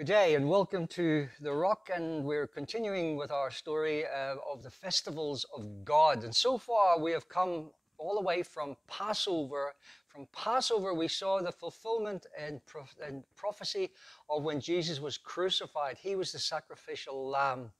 Good day and welcome to The Rock, and we're continuing with our story uh, of the festivals of God. And so far, we have come all the way from Passover. From Passover, we saw the fulfillment and, and prophecy of when Jesus was crucified. He was the sacrificial lamb.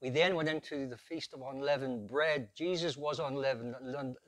We then went into the feast of unleavened bread. Jesus was unleavened.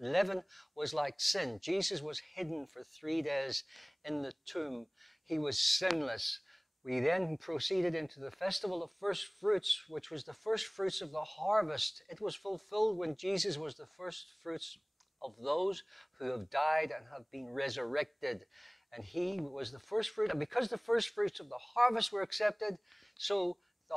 Leaven was like sin. Jesus was hidden for three days in the tomb. He was sinless. We then proceeded into the festival of first fruits, which was the first fruits of the harvest. It was fulfilled when Jesus was the first fruits of those who have died and have been resurrected. And he was the first fruit. And because the first fruits of the harvest were accepted, so the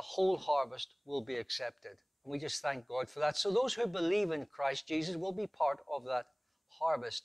whole harvest will be accepted. And we just thank God for that. So those who believe in Christ Jesus will be part of that harvest.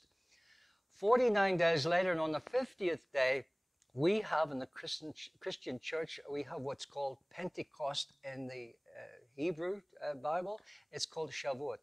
49 days later, and on the 50th day, we have in the Christian, Christian church, we have what's called Pentecost in the uh, Hebrew uh, Bible. It's called Shavuot.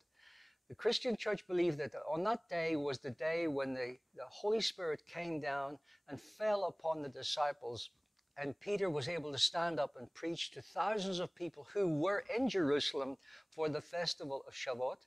The Christian church believed that on that day was the day when the, the Holy Spirit came down and fell upon the disciples. And Peter was able to stand up and preach to thousands of people who were in Jerusalem for the festival of Shavuot.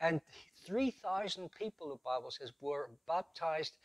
And 3,000 people, the Bible says, were baptized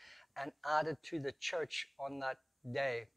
and added to the church on that day.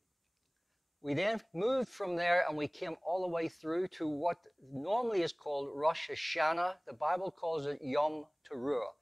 We then moved from there and we came all the way through to what normally is called Rosh Hashanah. The Bible calls it Yom Teruah.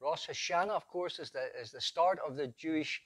Rosh Hashanah, of course, is the, is the start of the Jewish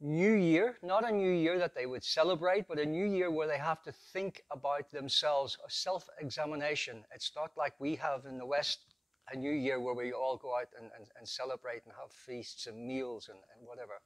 New Year. Not a new year that they would celebrate, but a new year where they have to think about themselves, a self examination. It's not like we have in the West a new year where we all go out and, and, and celebrate and have feasts and meals and, and whatever,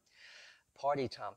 party time.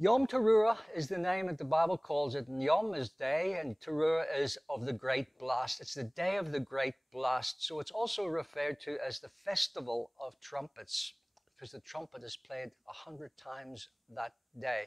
Yom Teruah is the name that the Bible calls it. And Yom is day, and Teruah is of the great blast. It's the day of the great blast. So it's also referred to as the festival of trumpets, because the trumpet is played a hundred times that day.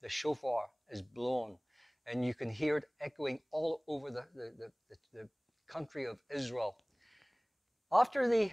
The shofar is blown, and you can hear it echoing all over the, the, the, the country of Israel. After, the,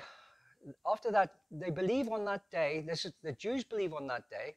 after that, they believe on that day, this is, the Jews believe on that day,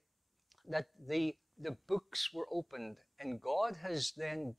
that the, the books were opened and God has then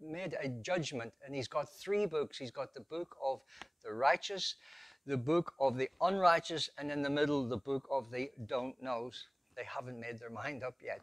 made a judgment and he's got three books. He's got the book of the righteous, the book of the unrighteous, and in the middle, the book of the don't knows. They haven't made their mind up yet.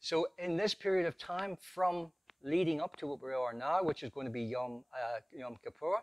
So in this period of time from leading up to what we are now, which is going to be Yom, uh, Yom Kippur.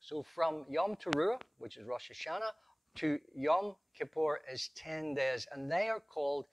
So from Yom Teruah, which is Rosh Hashanah, to Yom Kippur is 10 days, and they are called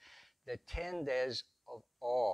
the 10 days of awe.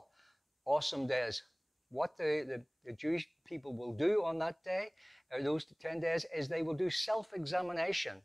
Awesome days. What the, the, the Jewish people will do on that day, or those 10 days, is they will do self examination.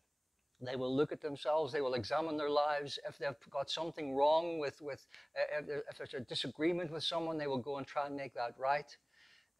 They will look at themselves, they will examine their lives. If they've got something wrong with, with uh, if there's a disagreement with someone, they will go and try and make that right.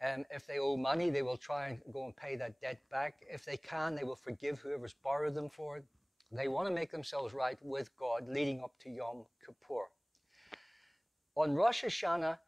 Um, if they owe money, they will try and go and pay that debt back. If they can, they will forgive whoever's borrowed them for it. They want to make themselves right with God leading up to Yom Kippur. On Rosh Hashanah,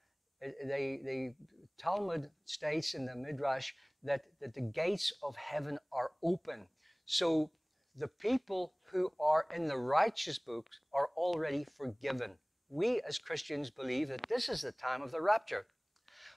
uh, the Talmud states in the Midrash that, that the gates of heaven are open. So the people who are in the righteous books are already forgiven. We as Christians believe that this is the time of the rapture,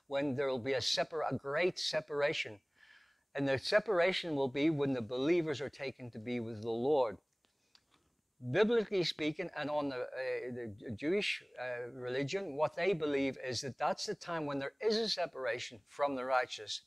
when there will be a, separ- a great separation. And the separation will be when the believers are taken to be with the Lord. Biblically speaking, and on the, uh, the Jewish uh, religion, what they believe is that that's the time when there is a separation from the righteous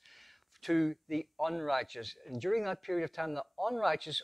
to the unrighteous. And during that period of time, the unrighteous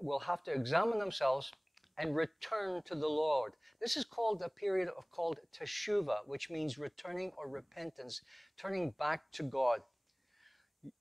will have to examine themselves and return to the Lord. This is called a period of called teshuva, which means returning or repentance, turning back to God.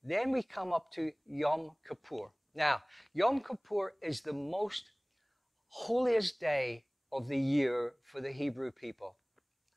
Then we come up to Yom Kippur. Now, Yom Kippur is the most holiest day of the year for the Hebrew people.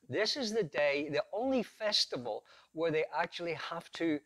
This is the day, the only festival where they actually have to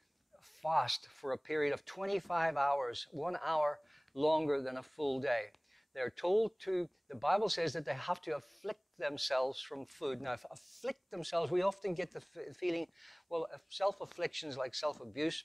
fast for a period of 25 hours, one hour longer than a full day. They're told to, the Bible says that they have to afflict themselves from food. Now, afflict themselves, we often get the feeling, well, self affliction is like self abuse.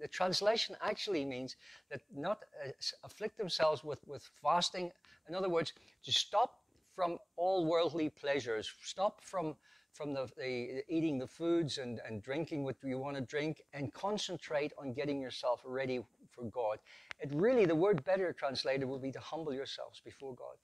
The translation actually means that not uh, afflict themselves with, with fasting. In other words, to stop from all worldly pleasures, stop from from the, the eating the foods and, and drinking what you want to drink and concentrate on getting yourself ready for God. It really, the word better translated would be to humble yourselves before God.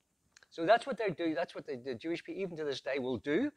So that's what they do. That's what they, the Jewish people, even to this day, will do.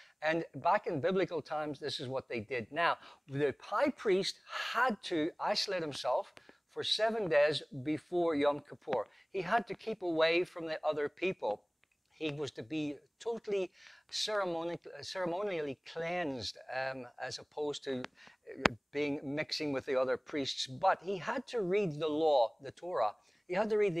And back in biblical times, this is what they did. Now, the high priest had to isolate himself for seven days before Yom Kippur. He had to keep away from the other people. He was to be totally ceremonially cleansed um, as opposed to uh, being mixing with the other priests. But he had to read the law, the Torah. He had to read the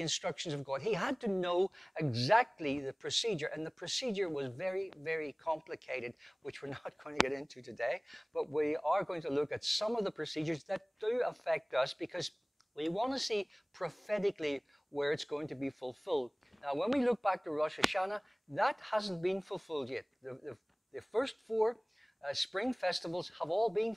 instructions of God. He had to know exactly the procedure. And the procedure was very, very complicated, which we're not going to get into today. But we are going to look at some of the procedures that do affect us because we want to see prophetically where it's going to be fulfilled. Now, when we look back to Rosh Hashanah, that hasn't been fulfilled yet. The, the, the first four uh, spring festivals have all been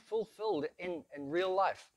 fulfilled in, in real life.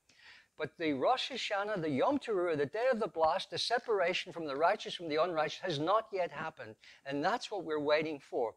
But the Rosh Hashanah, the Yom Teruah, the day of the blast, the separation from the righteous from the unrighteous has not yet happened. And that's what we're waiting for.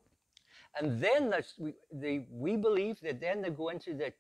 And then we, the, we believe that then they go into the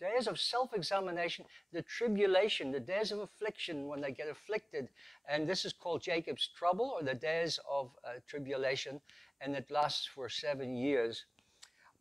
days of self examination, the tribulation, the days of affliction when they get afflicted. And this is called Jacob's trouble or the days of uh, tribulation, and it lasts for seven years.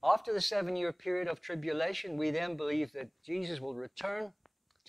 After the seven year period of tribulation, we then believe that Jesus will return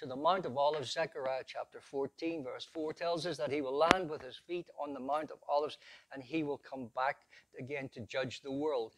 to the Mount of Olives. Zechariah chapter 14, verse 4 tells us that he will land with his feet on the Mount of Olives and he will come back again to judge the world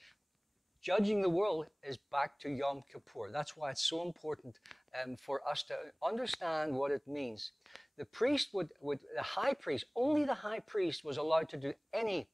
judging the world is back to Yom Kippur. That's why it's so important um, for us to understand what it means. The priest would, would, the high priest, only the high priest was allowed to do any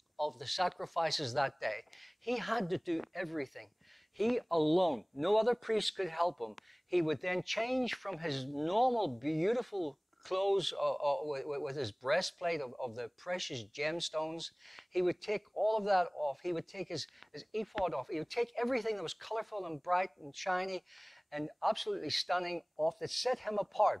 of the sacrifices that day. He had to do everything. He alone, no other priest could help him. He would then change from his normal, beautiful clothes uh, uh, with, with, his breastplate of, of, the precious gemstones. He would take all of that off. He would take his, his ephod off. He would take everything that was colorful and bright and shiny and absolutely stunning off that set him apart.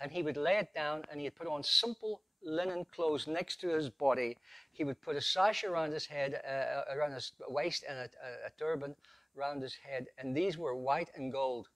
And he would lay it down and he'd put on simple linen clothes next to his body. He would put a sash around his head, uh, around his waist, and a, a, a turban around his head. And these were white and gold.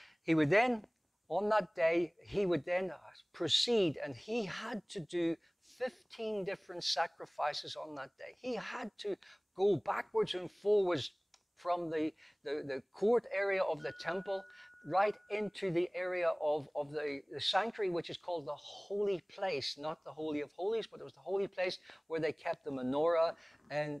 He would then on that day, he would then proceed and he had to do 15 different sacrifices on that day. He had to go backwards and forwards from the, the, the court area of the temple right into the area of, of the, the sanctuary, which is called the holy place, not the Holy of Holies, but it was the holy place where they kept the menorah and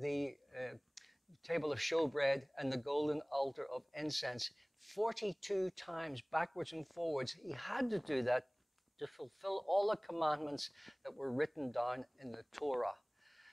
the uh, table of showbread and the golden altar of incense. 42 times backwards and forwards. He had to do that to fulfill all the commandments that were written down in the Torah.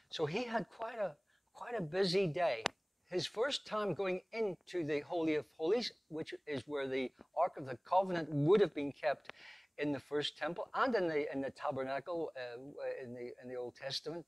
So he had quite a quite a busy day. His first time going into the Holy of Holies, which is where the Ark of the Covenant would have been kept in the first temple and in the in the tabernacle uh, in the in the Old Testament,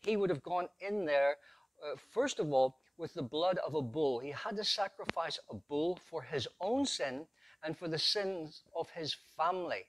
he would have gone in there uh, first of all with the blood of a bull. He had to sacrifice a bull for his own sin and for the sins of his family.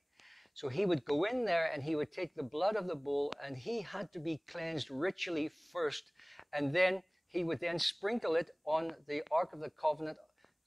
So he would go in there and he would take the blood of the bull and he had to be cleansed ritually first. And then he would then sprinkle it on the Ark of the Covenant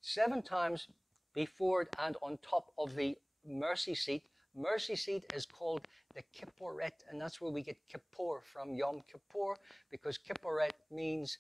seven times before it and on top of the mercy seat. Mercy seat is called the Kipporet, and that's where we get Kippur from Yom Kippur, because Kipporet means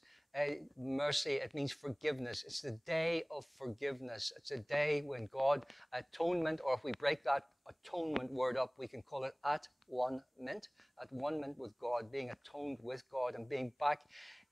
mercy, it means forgiveness. It's the day of forgiveness. It's a day when God, atonement, or if we break that atonement word up, we can call it at one mint, at one mint with God, being atoned with God and being back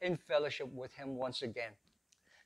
in fellowship with Him once again.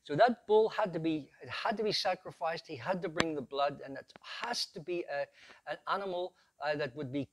So that bull had to be it had to be sacrificed. He had to bring the blood, and it has to be a, an animal uh, that would be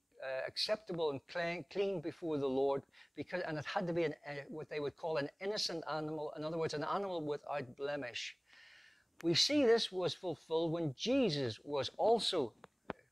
acceptable and clean, clean, before the Lord, because and it had to be an, uh, what they would call an innocent animal. In other words, an animal without blemish. We see this was fulfilled when Jesus was also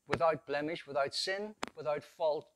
without blemish, without sin, without fault,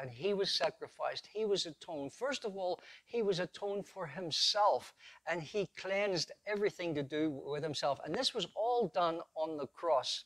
and he was sacrificed. He was atoned. First of all, he was atoned for himself, and he cleansed everything to do with himself. And this was all done on the cross.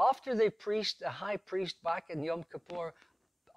After the priest, the high priest back in Yom Kippur,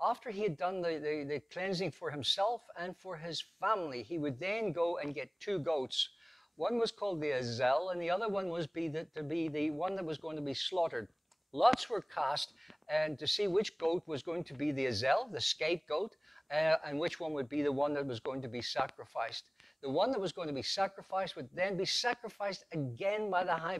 after he had done the, the, the cleansing for himself and for his family, he would then go and get two goats, One was called the Azel, and the other one was be the, to be the one that was going to be slaughtered. Lots were cast and to see which goat was going to be the Azel, the scapegoat, uh, and which one would be the one that was going to be sacrificed. The one that was going to be sacrificed would then be sacrificed again by the high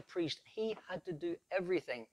priest. He had to do everything.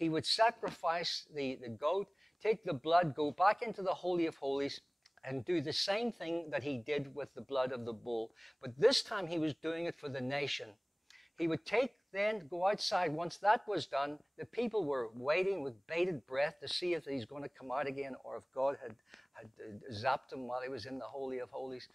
He would sacrifice the, the goat, take the blood, go back into the Holy of Holies, and do the same thing that he did with the blood of the bull. But this time he was doing it for the nation. He would take then, go outside. Once that was done, the people were waiting with bated breath to see if he's going to come out again or if God had, had uh, zapped him while he was in the Holy of Holies.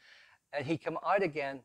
And he come out again,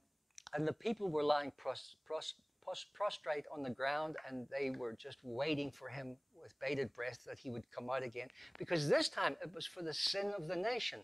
and the people were lying pros, pros, prostrate on the ground, and they were just waiting for him with bated breath that he would come out again. Because this time it was for the sin of the nation.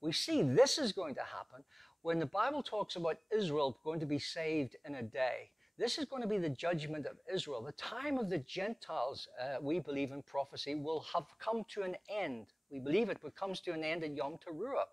We see this is going to happen when the Bible talks about Israel going to be saved in a day. This is going to be the judgment of Israel. The time of the Gentiles, uh, we believe in prophecy, will have come to an end. We believe it comes to an end in Yom Teruah.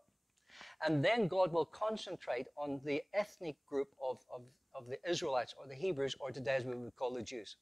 And then God will concentrate on the ethnic group of, of, of the Israelites or the Hebrews, or today as we would call the Jews.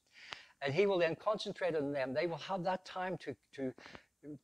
And he will then concentrate on them. They will have that time to, to,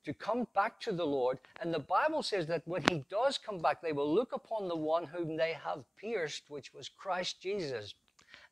to come back to the Lord. And the Bible says that when he does come back, they will look upon the one whom they have pierced, which was Christ Jesus,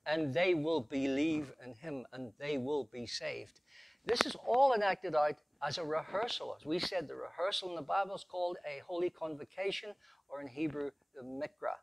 and they will believe in him and they will be saved. This is all enacted out as a rehearsal. As we said, the rehearsal in the Bible is called a holy convocation, or in Hebrew, the mikra.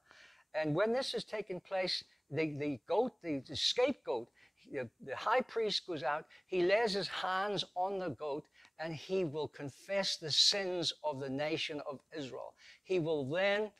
And when this is taking place, the, the goat, the, the scapegoat, the, the high priest goes out, he lays his hands on the goat, and he will confess the sins of the nation of Israel. He will then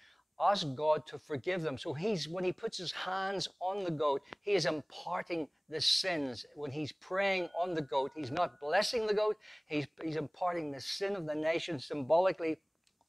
ask God to forgive them. So he's when he puts his hands on the goat, he is imparting the sins. When he's praying on the goat, he's not blessing the goat, he's, he's imparting the sin of the nation symbolically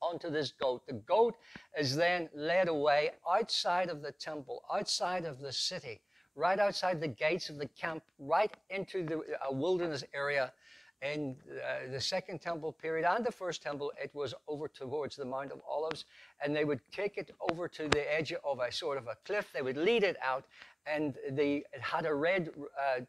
onto this goat. The goat is then led away outside of the temple, outside of the city, right outside the gates of the camp, right into the a wilderness area in uh, the second temple period and the first temple, it was over towards the Mount of Olives, and they would take it over to the edge of a sort of a cliff. They would lead it out, and the, it had a red uh,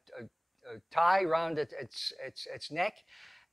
tie around it, its, its, its neck.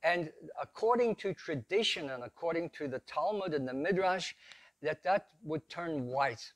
And according to tradition and according to the Talmud and the Midrash, that that would turn white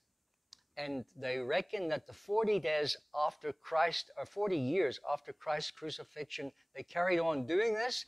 and they reckon that the 40 days after Christ, or 40 years after Christ's crucifixion, they carried on doing this,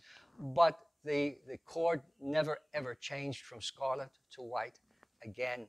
but the, the cord never ever changed from scarlet to white again.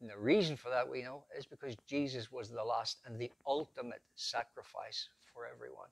And the reason for that, we know, is because Jesus was the last and the ultimate sacrifice for everyone.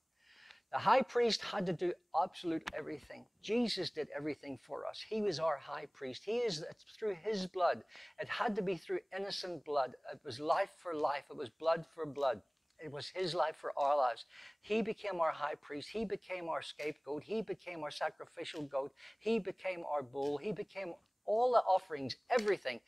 The high priest had to do absolute everything. Jesus did everything for us. He was our high priest. He is through his blood. It had to be through innocent blood. It was life for life. It was blood for blood. It was his life for our lives. He became our high priest. He became our scapegoat. He became our sacrificial goat. He became our bull. He became all the offerings, everything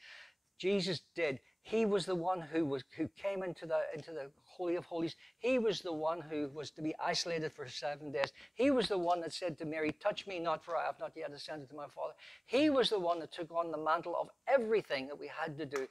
Jesus did. He was the one who was who came into the into the Holy of Holies. He was the one who was to be isolated for seven days. He was the one that said to Mary, Touch me not, for I have not yet ascended to my Father. He was the one that took on the mantle of everything that we had to do.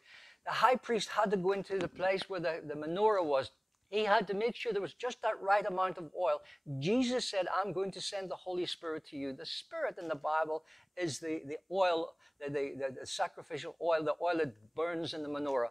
The high priest had to go into the place where the, the menorah was. He had to make sure there was just that right amount of oil. Jesus said, I'm going to send the Holy Spirit to you. The Spirit in the Bible is the, the oil, the, the, the sacrificial oil, the oil that burns in the menorah.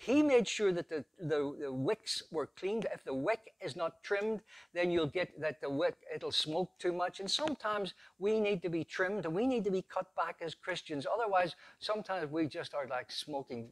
He made sure that the, the, the, wicks were cleaned. If the wick is not trimmed, then you'll get that the wick, it'll smoke too much. And sometimes we need to be trimmed and we need to be cut back as Christians. Otherwise, sometimes we just are like smoking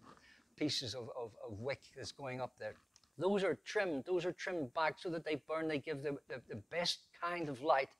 pieces of, of, of wick that's going up there. Those are trimmed. Those are trimmed back so that they burn. They give the, the, the best kind of light.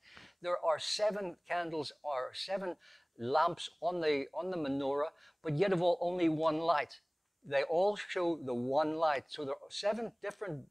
There are seven candles or seven lamps on the, on the menorah, but yet of all only one light they all show the one light. So there are seven different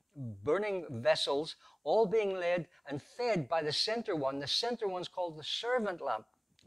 burning vessels, all being led and fed by the center one. The center one's called the servant lamp,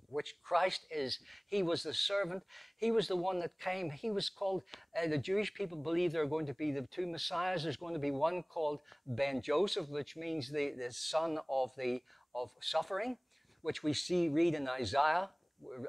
which Christ is. He was the servant. He was the one that came. He was called, uh, the Jewish people believe there are going to be the two messiahs. There's going to be one called Ben Joseph, which means the, the son of, the, of suffering, which we see, read in Isaiah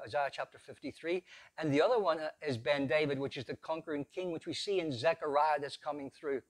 Isaiah chapter 53. And the other one is Ben David, which is the conquering king, which we see in Zechariah that's coming through.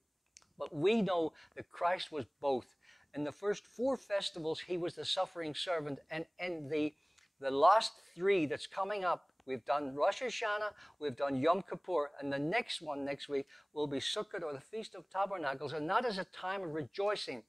But we know that Christ was both. In the first four festivals, he was the suffering servant. And in the, the last three that's coming up, we've done Rosh Hashanah, we've done Yom Kippur, and the next one next week will be Sukkot or the Feast of Tabernacles. And that is a time of rejoicing.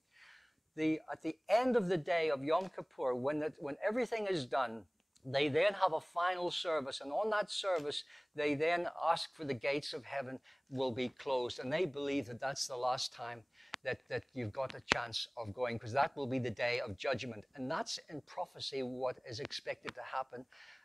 The, at the end of the day of Yom Kippur, when, the, when everything is done, they then have a final service, and on that service, they then ask for the gates of heaven will be closed. And they believe that that's the last time that, that you've got a chance of going, because that will be the day of judgment. And that's in prophecy what is expected to happen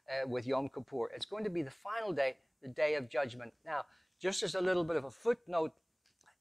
uh, with Yom Kippur. It's going to be the final day, the day of judgment. Now, just as a little bit of a footnote,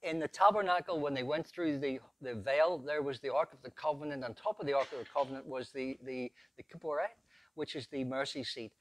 in the tabernacle, when they went through the, the veil, there was the Ark of the Covenant. On top of the Ark of the Covenant was the, the, the Kippuret which is the mercy seat.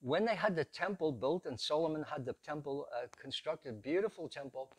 When they had the temple built and Solomon had the temple uh, constructed, beautiful temple,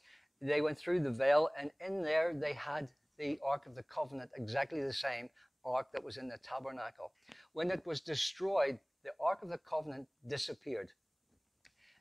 they went through the veil and in there they had the Ark of the Covenant, exactly the same ark that was in the tabernacle. When it was destroyed, the Ark of the Covenant disappeared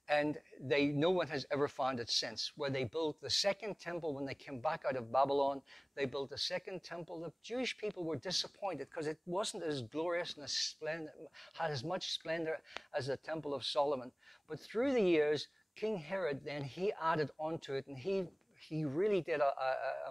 and they no one has ever found it since. Where they built the second temple when they came back out of Babylon, they built a second temple. The Jewish people were disappointed because it wasn't as glorious and as splendid, had as much splendor as the Temple of Solomon. But through the years, King Herod then he added onto it, and he he really did an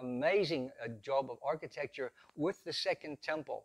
amazing uh, job of architecture with the second temple.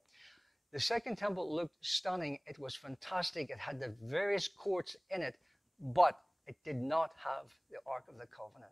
The second temple looked stunning. It was fantastic. It had the various courts in it but it did not have the Ark of the Covenant.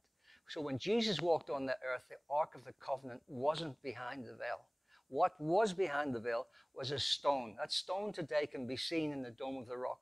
So when Jesus walked on the earth, the Ark of the Covenant wasn't behind the veil. What was behind the veil was a stone. That stone today can be seen in the Dome of the Rock.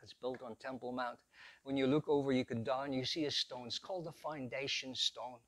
that's built on Temple Mount. When you look over, you can down, you see a stone. It's called the foundation stone.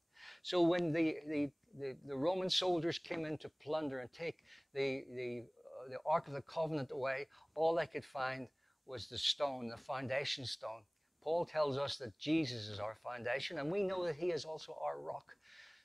So when the, the, the, the Roman soldiers came in to plunder and take the, the, uh, the Ark of the Covenant away, all they could find was the stone, the foundation stone. Paul tells us that Jesus is our foundation, and we know that he is also our rock.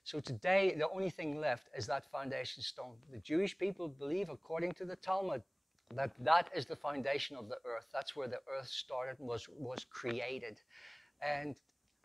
So today, the only thing left is that foundation stone. The Jewish people believe, according to the Talmud, that that is the foundation of the earth. That's where the earth started and was, was created. And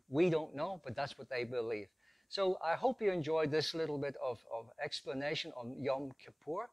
we don't know, but that's what they believe. So I hope you enjoyed this little bit of, of explanation on Yom Kippur.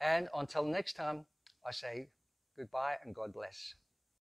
And until next time, I say Goodbye and God bless.